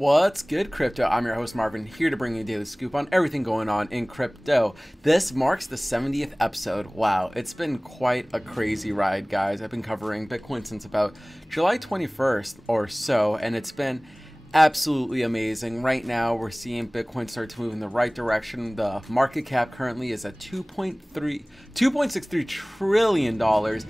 What's good, crypto? I'm your host Marvin, here to bring you a daily scoop on everything going on in crypto. This marks the 70th episode. Wow, it's been quite a crazy ride, guys. I've been covering Bitcoin since about July 21st or so, and it's been absolutely amazing. Right now, we're seeing Bitcoin start to move in the right direction. The market cap currently is at 2.3 2.63 trillion dollars.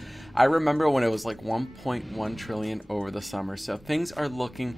I remember when it was like 1.1 trillion over the summer. So things are looking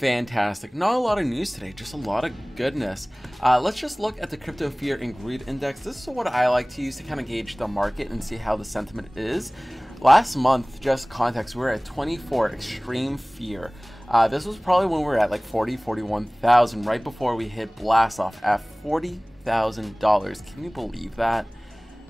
fantastic. Not a lot of news today, just a lot of goodness. Uh, let's just look at the Crypto Fear and Greed Index. This is what I like to use to kind of gauge the market and see how the sentiment is. Last month, just context, we were at 24 extreme fear. Uh, this was probably when we were at like 40, 41,000, right before we hit blast off at $40,000. Can you believe that?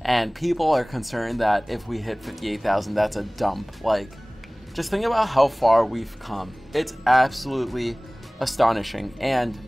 And people are concerned that if we hit 58,000, that's a dump. Like, just think about how far we've come. It's absolutely astonishing. And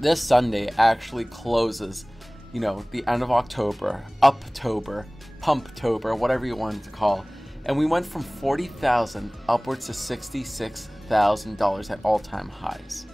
this Sunday actually closes, you know, the end of October, Uptober, Pumptober, whatever you want to call. And we went from 40,000 upwards to $66,000 at all-time highs.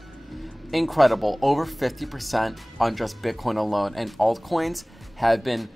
Incredible, over 50% on just Bitcoin alone and altcoins have been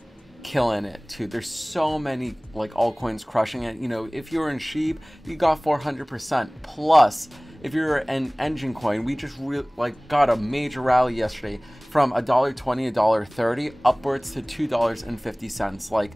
killing it too. There's so many like altcoins crushing it. You know, if you're in Shib, you got 400%. Plus, if you're an Enjin Coin, we just like got a major rally yesterday from a dollar twenty, a dollar thirty, upwards to two dollars and fifty cents. Like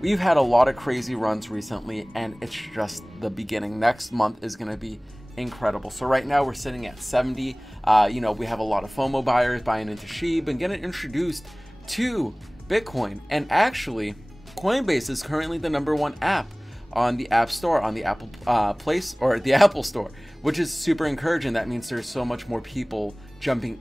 we've had a lot of crazy runs recently, and it's just the beginning. Next month is going to be incredible. So right now we're sitting at 70. Uh, you know, we have a lot of FOMO buyers buying into Shib and getting introduced to Bitcoin. And actually, Coinbase is currently the number one app on the App Store, on the Apple uh, Place or the Apple Store, which is super encouraging. That means there's so much more people jumping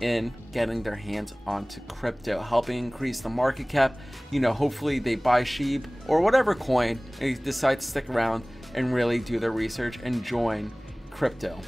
in, getting their hands onto crypto, helping increase the market cap. You know, hopefully they buy Shib or whatever coin and decide to stick around and really do their research and join crypto.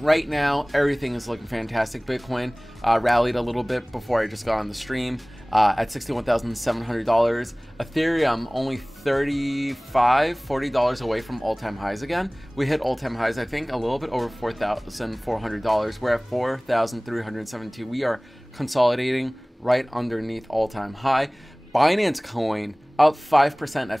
Right now, everything is looking fantastic. Bitcoin uh, rallied a little bit before I just got on the stream uh, at $61,700. Ethereum only $35, $40 away from all-time highs again. We hit all-time highs, I think, a little bit over $4,400. We're at 4,372. We are consolidating right underneath all-time high. Binance Coin up 5% at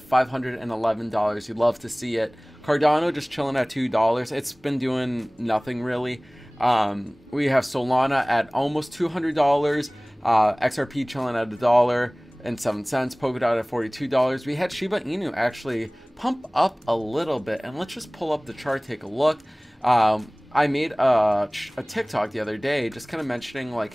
$511. You'd love to see it. Cardano just chilling at $2. It's been doing nothing really. Um, we have Solana at almost $200. Uh, XRP chilling at a dollar and seven cents. Polkadot at forty-two dollars. We had Shiba Inu actually pump up a little bit, and let's just pull up the chart, take a look. Um, I made a, a TikTok the other day, just kind of mentioning like,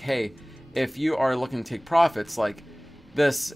hey, if you are looking to take profits, like this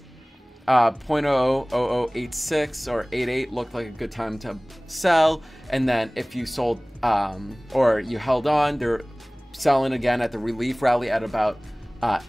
uh, 0.0086 or 88 looked like a good time to sell. And then if you sold um, or you held on, they're selling again at the relief rally at about uh,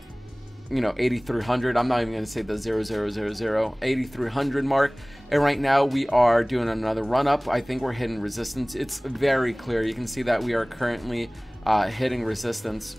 you know 8300 i'm not even going to say the 0000 8300 mark. And right now we are doing another run up i think we're hitting resistance. It's very clear. You can see that we are currently uh, hitting resistance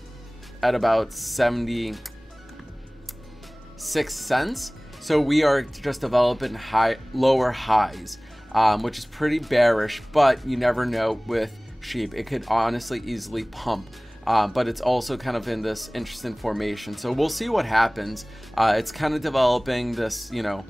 at about 76 cents. So we are just developing high lower highs um, which is pretty bearish but you never know with Shib. It could honestly easily pump uh, but it's also kind of in this interesting formation. So we'll see what happens. Uh, it's kind of developing this, you know,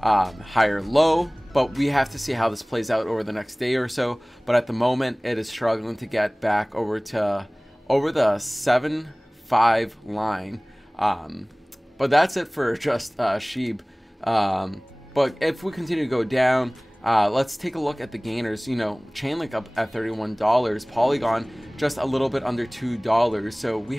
um, higher low, but we have to see how this plays out over the next day or so. But at the moment, it is struggling to get back over to over the seven five line. Um, but that's it for just uh, Shib. Um, but if we continue to go down, uh, let's take a look at the gainers. You know, Chainlink up at $31, Polygon just a little bit under $2. So we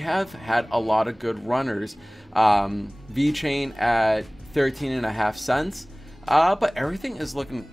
have had a lot of good runners. Um, VeChain at 13 and a half cents. Uh, but everything is looking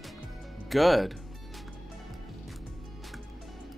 good.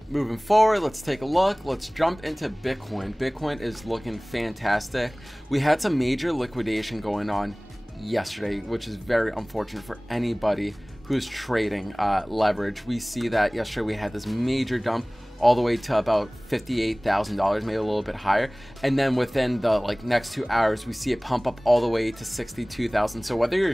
Moving forward, let's take a look. Let's jump into Bitcoin. Bitcoin is looking fantastic. We had some major liquidation going on yesterday, which is very unfortunate for anybody who's trading uh, leverage. We see that yesterday we had this major dump all the way to about $58,000, maybe a little bit higher. And then within the like next two hours, we see it pump up all the way to 62,000. So whether you're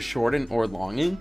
shorting or longing,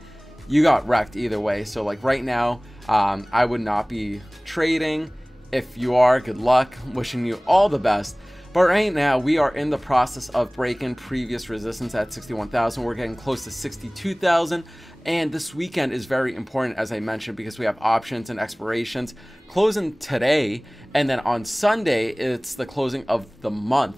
you got wrecked either way. So like right now, um, I would not be trading. If you are, good luck. Wishing you all the best. But right now, we are in the process of breaking previous resistance at 61,000. We're getting close to 62,000. And this weekend is very important, as I mentioned, because we have options and expirations closing today. And then on Sunday, it's the closing of the month.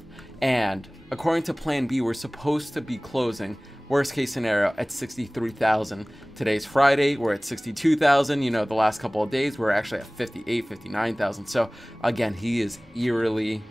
And according to Plan B, we're supposed to be closing worst case scenario at 63,000. Today's Friday, we're at 62,000. You know, the last couple of days, we're actually at 58, 59,000. So again, he is eerily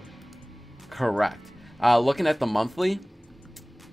correct. Uh, looking at the monthly,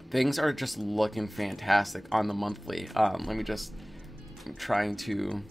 things are just looking fantastic on the monthly. Um, let me just, I'm trying to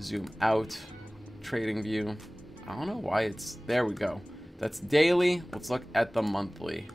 zoom out, trading view. I don't know why it's, there we go. That's daily. Let's look at the monthly.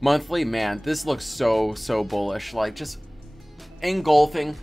Monthly, man, this looks so, so bullish. Like, just engulfing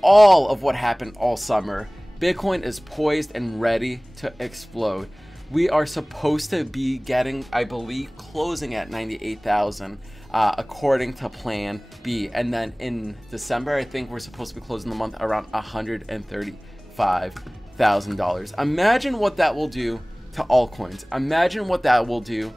all of what happened all summer. Bitcoin is poised and ready to explode we are supposed to be getting, I believe, closing at 98,000 uh, according to plan B. And then in December, I think we're supposed to be closing the month around $135,000. Imagine what that will do to altcoins. Imagine what that will do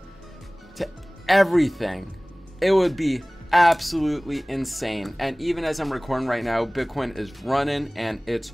to everything. It would be absolutely insane. And even as I'm recording right now, Bitcoin is running and it's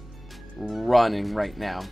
running right now.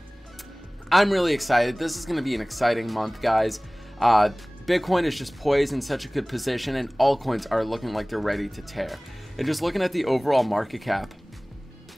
I'm really excited. This is going to be an exciting month, guys. Uh, Bitcoin is just poised in such a good position, and altcoins are looking like they're ready to tear. And just looking at the overall market cap,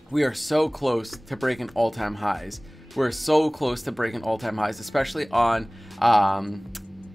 we are so close to breaking all-time highs. We're so close to breaking all-time highs, especially on um,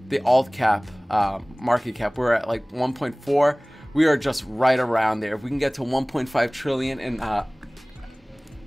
the alt cap uh, market cap. We're at like 1.4. We are just right around there. If we can get to 1.5 trillion in uh,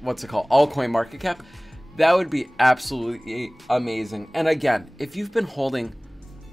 what's it called, altcoin market cap, that would be absolutely amazing. And again, if you've been holding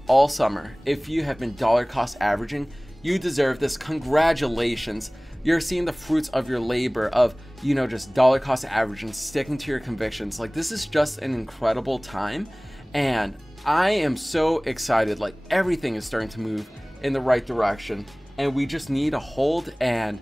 all summer, if you have been dollar cost averaging, you deserve this. Congratulations. You're seeing the fruits of your labor of, you know, just dollar cost averaging, sticking to your convictions. Like, this is just an incredible time. And I am so excited. Like, everything is starting to move in the right direction. And we just need to hold and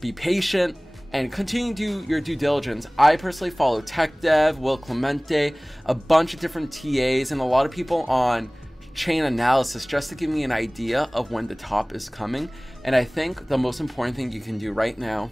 be patient and continue to do your due diligence. I personally follow Tech Dev, Will Clemente, a bunch of different TAs, and a lot of people on Chainalysis just to give me an idea of when the top is coming. And I think the most important thing you can do right now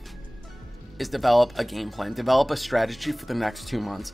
is develop a game plan, develop a strategy for the next two months.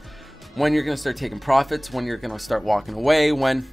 When you're going to start taking profits, when you're going to start walking away, when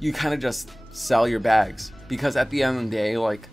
you kind of just sell your bags. Because at the end of the day, like,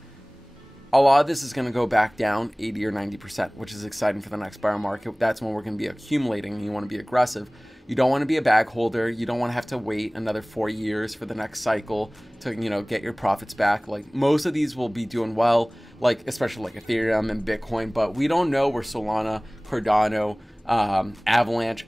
a lot of this is going to go back down 80 or 90%, which is exciting for the next bear market. That's when we're going to be accumulating. You want to be aggressive. You don't want to be a bag holder. You don't want to have to wait another four years for the next cycle to, you know, get your profits back. Like most of these will be doing well, like especially like Ethereum and Bitcoin, but we don't know where Solana, Cardano, um, Avalanche,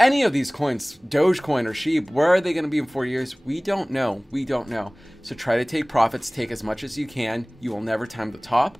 any of these coins, Dogecoin or Shib, where are they going to be in four years? We don't know. We don't know. So try to take profits, take as much as you can. You will never time the top.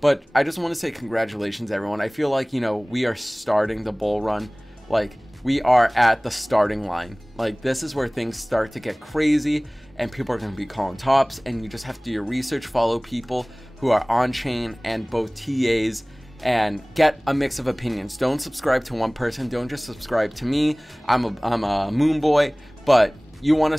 But I just want to say congratulations, everyone. I feel like, you know, we are starting the bull run. Like, we are at the starting line. Like, this is where things start to get crazy and people are going to be calling tops. And you just have to do your research, follow people who are on chain and both TAs and get a mix of opinions. Don't subscribe to one person. Don't just subscribe to me. I'm a, I'm a moon boy, but you want to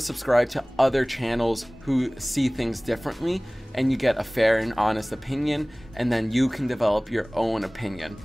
subscribe to other channels who see things differently and you get a fair and honest opinion and then you can develop your own opinion.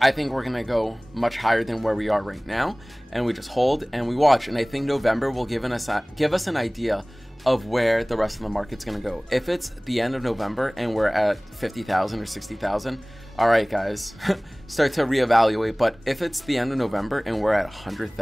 I think we're to go much higher than where we are right now and we just hold and we watch and I think November will give us give us an idea of where the rest of the market's to go. If it's the end of November and we're at 50,000 or 60,000, all right, guys, start to reevaluate. But if it's the end of November and we're at $100,000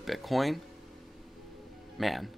Bitcoin, man,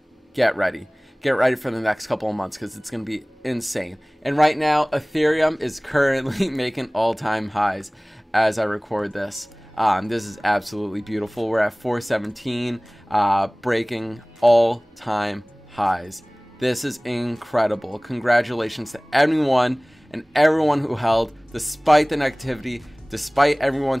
get ready. Get ready for the next couple of months because it's going to be insane. And right now, Ethereum is currently making all time highs as I record this. Um, this is absolutely beautiful. We're at 417, uh, breaking all time highs. This is incredible. Congratulations to everyone and everyone who held, despite the negativity, despite everyone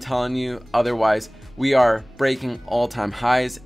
telling you otherwise. We are breaking all-time highs.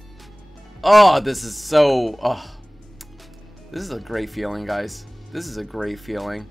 Oh, this is so... Oh, this is a great feeling, guys. This is a great feeling.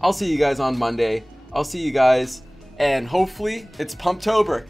I'll see you guys on Monday. I'll see you guys, and hopefully it's Pumptober.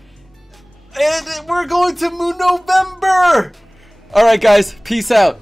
And we're going to Moon November! Alright, guys, peace out.